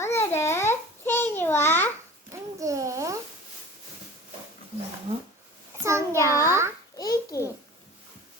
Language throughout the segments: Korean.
오늘은 세인이와 은지 어? 성경 읽기.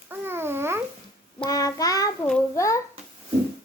오늘은 마가복음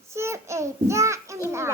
11장입니다.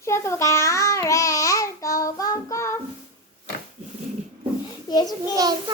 시작해볼까요? 렛, 고고고. 예수께서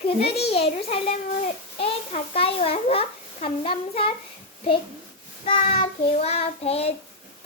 그들이 예루살렘에 가까이 와서 감람산 백사개와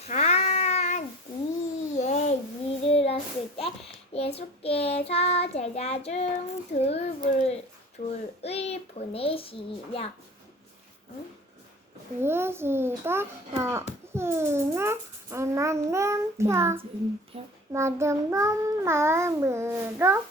베다니 에 이르렀을 때 예수께서 제자 중 둘을, 둘을 보내시며 그 시대 너희는 알맞는 평 맞은 편 마음으로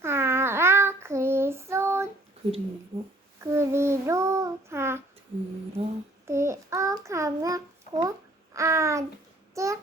가라 그리스도 그리로 그리로 다 들어. 들어가면 곧 아직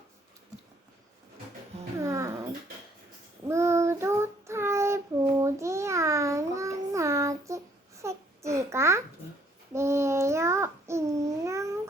아, 무도 탈 보지 않은 아기 새끼가 내려 있는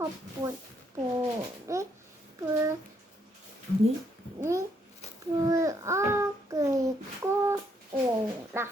불어 오라.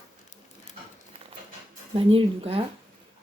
만일 누가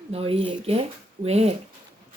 너희에게 왜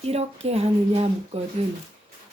이렇게 하느냐 묻거든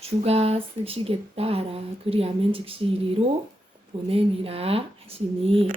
주가 쓰시겠다 하라. 그리하면 즉시 이리로 보내니라 하시니.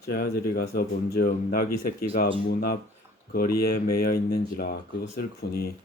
제 아들이 가서 본즉 나귀 새끼가 문 앞 거리에 매여 있는지라 그것을 보니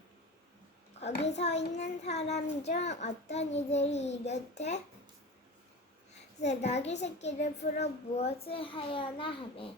거기 서 있는 사람 중 어떤 이들이 이르되 새 나귀 새끼를 풀어 무엇을 하여나 하매.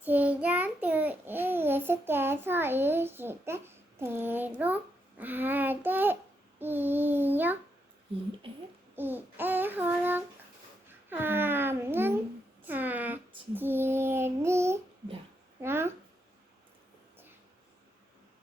제자들이 예수께서 이르시되 대로 말되 이여 이에? 이에 허락하는 자기리라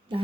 나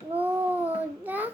로다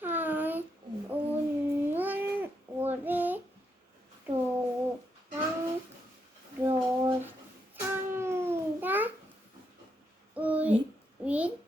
하 오는 우리 도망 묘상다 윗 윗을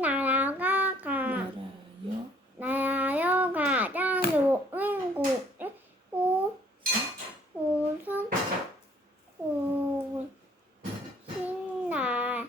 날아가 나라여 나요 가자 놓은 곳에 호 호선 호 신나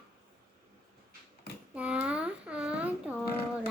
나하더라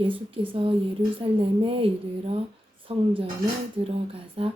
예수께서 예루살렘에 이르러 성전에 들어가사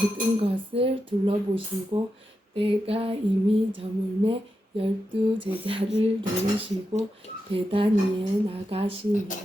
모든 것을 둘러보시고 때가 이미 저물매 열두 제자를 누르시고 베다니에 나가시니라.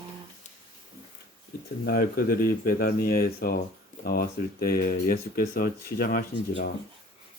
이튿날 그들이 베다니에서 나왔을 때에 예수께서 치장하신지라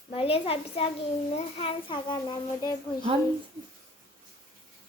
멀리서 비석이 있는 한 사과나무를 보시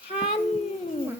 한한무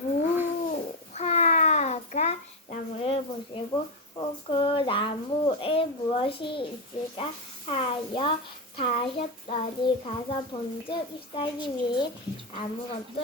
화과 나무를 보시고 어, 그 나무에 무엇이 있을까 하여 가셨더니 가서 본즉 잎사귀 위에 아무것도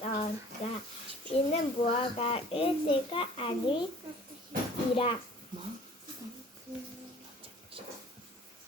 없더라 이는 무화과의 때가 아니니라 뭐?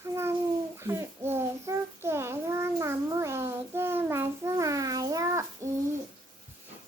하나님 한- 예수께서 나무에게 말씀하여 이-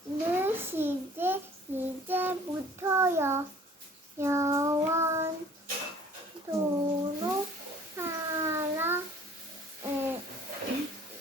이르시되 이제부터 여, 영원토록 살아 에,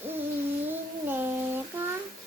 이 내가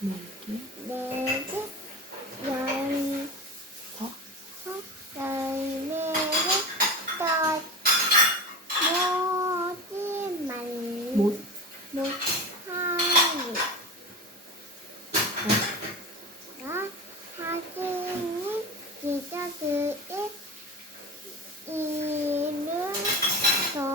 내게 내게 연 서 열매를 떠보지 말 못더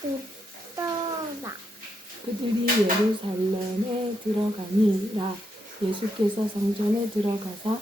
듣더라 그들이 예루살렘에 들어가니라. 예수께서 성전에 들어가사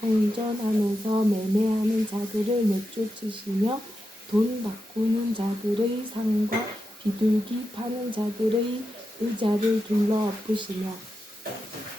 성전 안에서 매매하는 자들을 내쫓으시며 돈 바꾸는 자들의 상과 비둘기 파는 자들의 의자를 둘러 엎으시며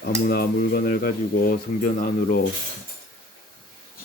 아무나 물건을 가지고 성전 안으로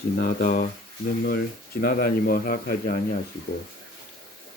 지나다님을 지나다님을 허락하지 아니하시고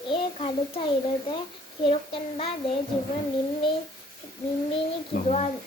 이에 가르쳐 이르되 기록된 바 내 집은 민민 민민이 기도한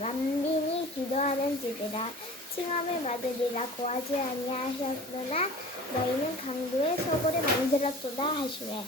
만민이 기도하는 집이라. 칭함을 받으리라. 고하지 아니하셨으나 너희는 강도의 서고를 만들었도다 하시매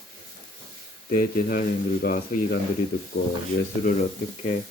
대제사장들과 서기관들이 듣고 예수를 어떻게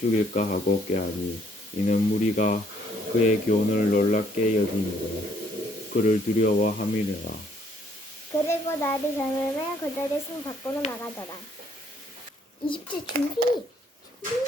죽일까 하고 꾀하니 이는 무리가 그의 교훈을 놀랍게 여기므로 그를 두려워함이니라. 그리고 날이 저물면 그들이 승 밖으로 나가더라. 20째 준비 준비.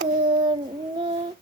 그리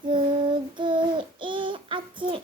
그들이 아침에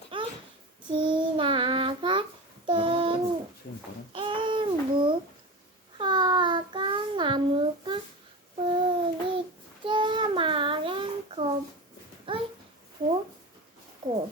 지나갈 땐 무 화가 나무가 뿌리째 마른 kop의 보고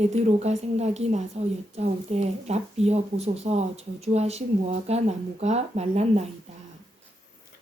베드로가 생각이 나서 여짜오되 랍비어 보소서. 저주하신 무화과 나무가 말랐나이다.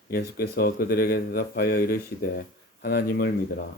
예수께서 그들에게 대답하여 이르시되 하나님을 믿으라.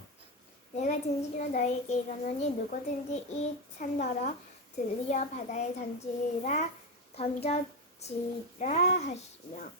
내가 진실로 너희에게 이르노니 누구든지 이 산더러 들려 바다에 던지라. 던져지라 하시며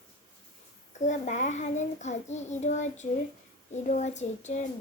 그 말하는 것이 이루어질 이루어질 줄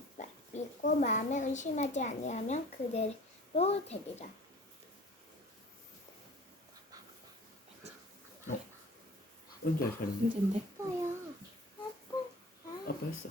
믿고 마음에 의심하지 아니하면 그대 로 되리라. 언제 할 차례인데? 문제인데 또요. 아빠 했어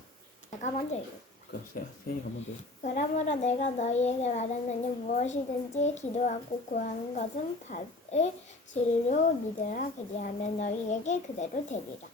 내가 먼저 읽어. 그럼 세, 세인이가 먼저 해. 그러므로 내가 너희에게 말하느니 무엇이든지 기도하고 구하는 것은 받을 줄로 믿으라 그리하면 너희에게 그대로 되리라.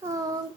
서,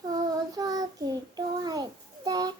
서서 기도할 때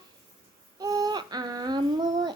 에 아무에게나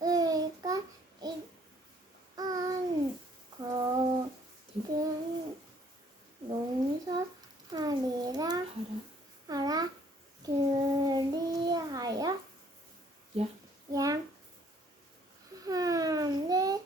형을까 이한 것은 용서하리라 하라 하라 그리하여 야 양 하늘 에.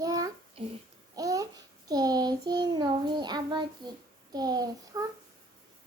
야에 계신 너희 아버지께서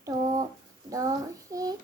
또 너희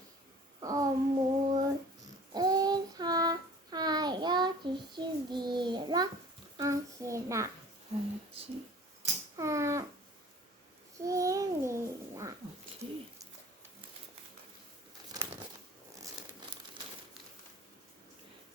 어물을 사하여 주시리라 하 시라 하시 하 시리라 옳지.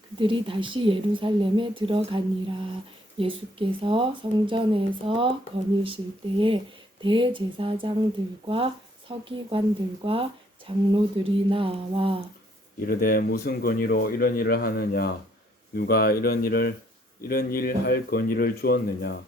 그들이 다시 예루살렘에 들어가니라. 예수께서 성전에서 거니실 때에 대제사장들과 서기관들과 장로들이 나와 이르되 무슨 권위로 이런 일을 하느냐? 누가 이런 일을 이런 일 할 권위를 주었느냐?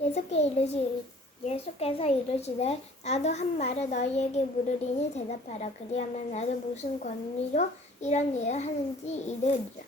예수께 이르시 예수께서 이르시되 나도 한 말을 너희에게 물으리니 대답하라. 그리하면 나도 무슨 권리로 이런 일을 하는지 이르리라.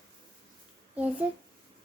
예수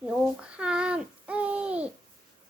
요한의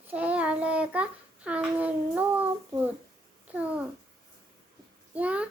새 아래가 하늘로부터 야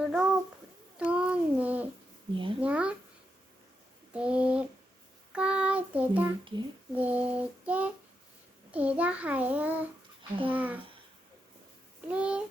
사람으로부터 내냐 냐 내가 대답 내게 내게 대답 하여 하라 리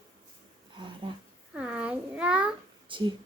하라 하라 지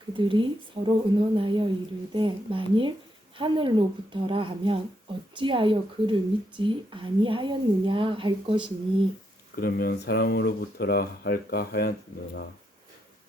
그들이 서로 의논하여 이르되 만일 하늘로부터라 하면 어찌하여 그를 믿지 아니하였느냐 할 것이니? 그러면 사람으로부터라 할까 하였느나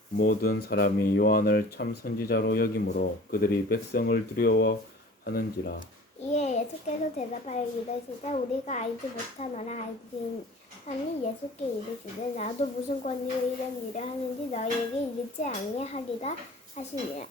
모든 사람이 요한을 참 선지자로 여기므로 그들이 백성을 두려워하는지라 이에 예수께서 대답하여 이르시되 우리가 알지 못하노라 알지 하니 예수께 이르시되 나도 무슨 권리로 이런 일을 하는지 너희에게 이르지 아니하리라 하시니라.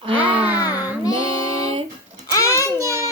아멘. 안녕